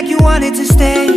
like you wanted to stay.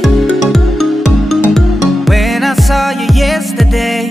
When I saw you yesterday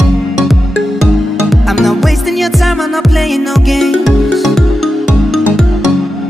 I'm not wasting your time, I'm not playing no games.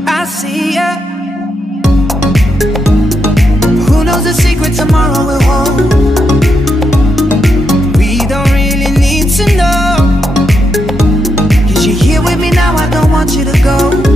I see ya. Who knows the secret tomorrow will hold? We don't really need to know. You're here with me now, I don't want you to go.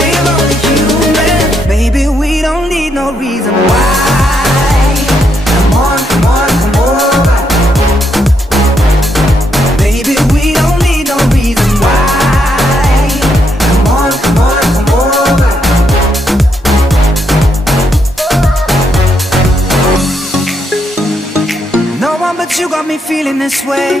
Got me feeling this way.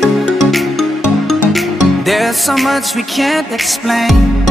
There's so much we can't explain.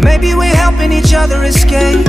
Maybe we're helping each other escape.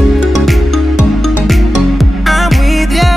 I'm with ya.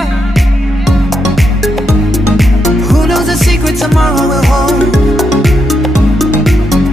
Who knows the secret tomorrow will hold?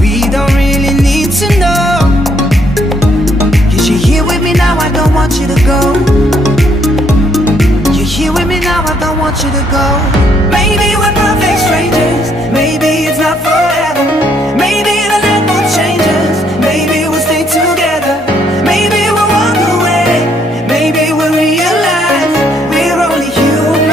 We don't really need to know. Cause you're here with me now, I don't want you to go. You're here with me now, I don't want you to go.